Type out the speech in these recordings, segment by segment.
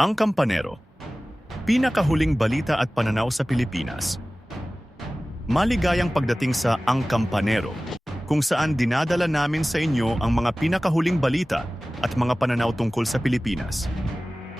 Ang Kampanero Pinakahuling balita at pananaw sa Pilipinas Maligayang pagdating sa Ang Kampanero kung saan dinadala namin sa inyo ang mga pinakahuling balita at mga pananaw tungkol sa Pilipinas.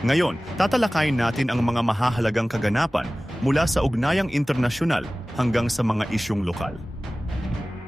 Ngayon, tatalakayin natin ang mga mahahalagang kaganapan mula sa ugnayang internasyonal hanggang sa mga isyong lokal.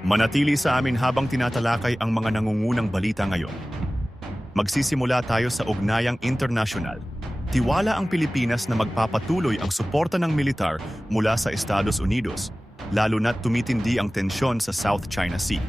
Manatili sa amin habang tinatalakay ang mga nangungunang balita ngayon. Magsisimula tayo sa ugnayang internasyonal. Tiwala ang Pilipinas na magpapatuloy ang suporta ng militar mula sa Estados Unidos, lalo na't tumitindi ang tensyon sa South China Sea.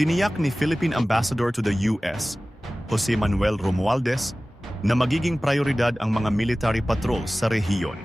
Tiniyak ni Philippine Ambassador to the US, Jose Manuel Romualdez, na magiging prioridad ang mga military patrols sa rehiyon.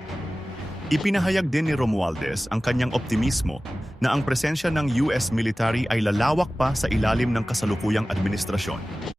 Ipinahayag din ni Romualdez ang kanyang optimismo na ang presensya ng US military ay lalawak pa sa ilalim ng kasalukuyang administrasyon.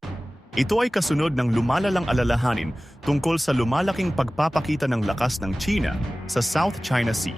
Ito ay kasunod ng lumalalang alalahanin tungkol sa lumalaking pagpapakita ng lakas ng China sa South China Sea.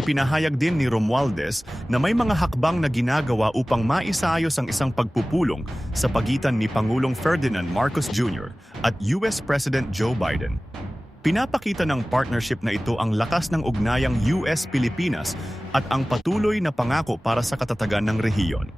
Ipinahayag din ni Romualdez na may mga hakbang na ginagawa upang maisaayos ang isang pagpupulong sa pagitan ni Pangulong Ferdinand Marcos Jr. at US President Joe Biden. Pinapakita ng partnership na ito ang lakas ng ugnayang US-Pilipinas at ang patuloy na pangako para sa katatagan ng rehiyon.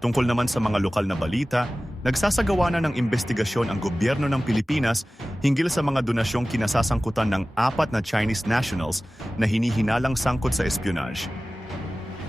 Tungkol naman sa mga lokal na balita, nagsasagawa na ng investigasyon ang gobyerno ng Pilipinas hinggil sa mga donasyong kinasasangkutan ng apat na Chinese nationals na hinihinalang sangkot sa espionage.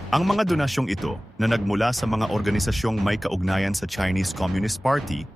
Ang mga donasyong ito na nagmula sa mga organisasyong may kaugnayan sa Chinese Communist Party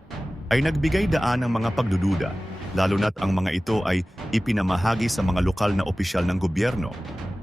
ay nagbigay daan ng mga pagdududa, lalo na't ang mga ito ay ipinamahagi sa mga lokal na opisyal ng gobyerno,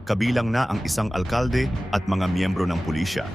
kabilang na ang isang alkalde at mga miyembro ng pulisya.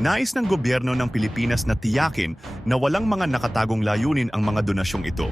Nais ng gobyerno ng Pilipinas na tiyakin na walang mga nakatagong layunin ang mga donasyong ito,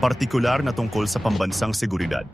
partikular na tungkol sa pambansang seguridad.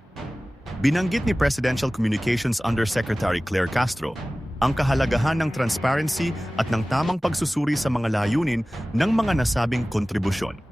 Binanggit ni Presidential Communications Undersecretary Claire Castro ang kahalagahan ng transparency at ng tamang pagsusuri sa mga layunin ng mga nasabing kontribusyon.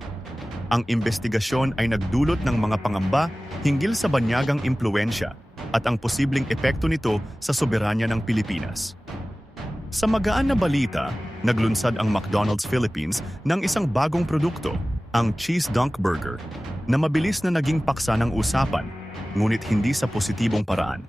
Ang investigasyon ay nagdulot ng mga pangamba hinggil sa banyagang impluensya at ang posibleng epekto nito sa soberanya ng Pilipinas. Sa magaan na balita, naglunsad ang McDonald's Philippines ng isang bagong produkto, ang Cheese Dunk Burger, na mabilis na naging paksa ng usapan, ngunit hindi sa positibong paraan.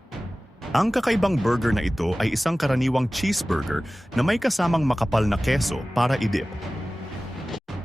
Ang kakaibang burger na ito ay isang karaniwang cheeseburger na may kasamang makapal na keso para idip.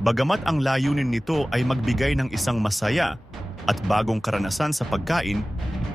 Bagamat ang layunin nito ay magbigay ng isang masaya at bagong karanasan sa pagkain,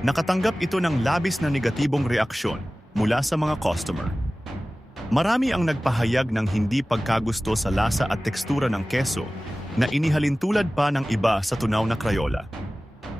nakatanggap ito ng labis na negatibong reaksyon mula sa mga customer. Marami ang nagpahayag ng hindi pagkagusto sa lasa at tekstura ng keso na inihalin tulad pa ng iba sa tunaw na Crayola.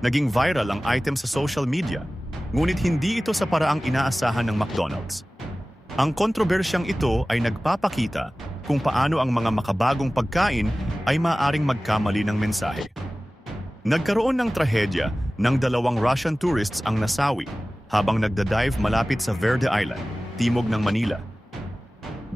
Naging viral ang item sa social media, ngunit hindi ito sa paraang inaasahan ng McDonald's. Ang kontrobersyang ito ay nagpapakita kung paano ang mga makabagong pagkain ay maaring magkamali ng mensahe. Nagkaroon ng trahedya ng dalawang Russian tourists ang nasawi habang nagdadive malapit sa Verde Island, timog ng Manila.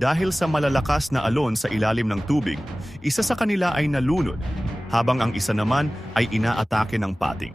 Dahil sa malalakas na alon sa ilalim ng tubig, isa sa kanila ay nalunod, habang ang isa naman ay inaatake ng pating.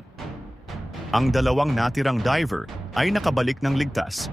Ang dalawang natirang diver ay nakabalik ng ligtas.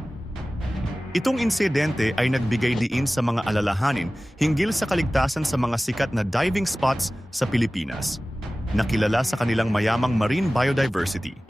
Itong insidente ay nagbigay diin sa mga alalahanin hinggil sa kaligtasan sa mga sikat na diving spots sa Pilipinas, nakilala sa kanilang mayamang marine biodiversity.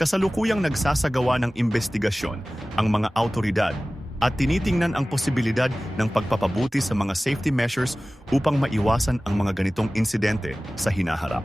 Kasalukuyang nagsasagawa ng investigasyon ang mga autoridad at tinitingnan ang posibilidad ng pagpapabuti sa mga safety measures upang maiwasan ang mga ganitong insidente sa hinaharap.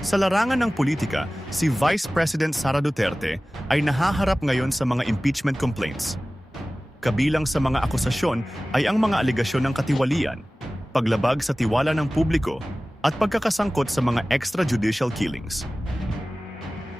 Sa larangan ng politika, si Vice President Sara Duterte ay nahaharap ngayon sa mga impeachment complaints. Kabilang sa mga akusasyon ay ang mga aligasyon ng katiwalian, paglabag sa tiwala ng publiko, at pagkakasangkot sa mga extrajudicial killings.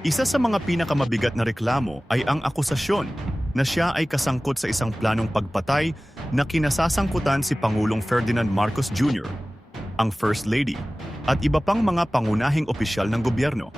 Isa sa mga pinakamabigat na reklamo ay ang akusasyon na siya ay kasangkot sa isang planong pagpatay na kinasasangkutan si Pangulong Ferdinand Marcos Jr., ang First Lady, at iba pang mga pangunahing opisyal ng gobyerno.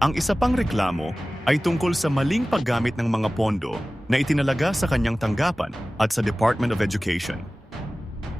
Ang isa pang reklamo ay tungkol sa maling paggamit ng mga pondo na itinalaga sa kanyang tanggapan at sa Department of Education.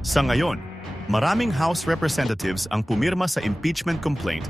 Sa ngayon, maraming House Representatives ang pumirma sa impeachment complaint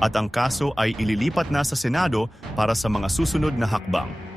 at ang kaso ay ililipat na sa Senado para sa mga susunod na hakbang.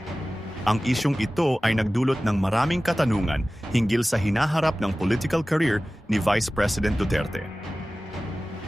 Ang isyong ito ay nagdulot ng maraming katanungan hinggil sa hinaharap ng political career ni Vice President Duterte.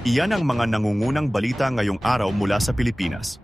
Iyan ang mga nangungunang balita ngayong araw mula sa Pilipinas.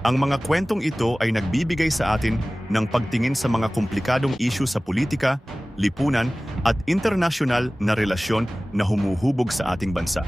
Ang mga kwentong ito ay nagbibigay sa atin ng pagtingin sa mga komplikadong isyu sa politika, lipunan at internasyonal na relasyon na humuhubog sa ating bansa.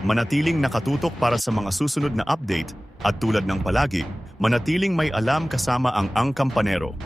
Manatiling nakatutok para sa mga susunod na update at tulad ng palagi, manatiling may alam kasama ang Ang Kampanero.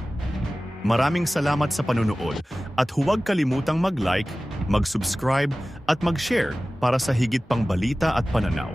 Maraming salamat sa panunood at huwag kalimutang mag-like, mag-subscribe at mag-share para sa higit pang balita at pananaw.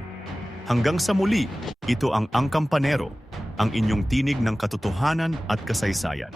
Hanggang sa muli, ito ang Ang Kampanero, ang inyong tinig ng katotohanan at kasaysayan.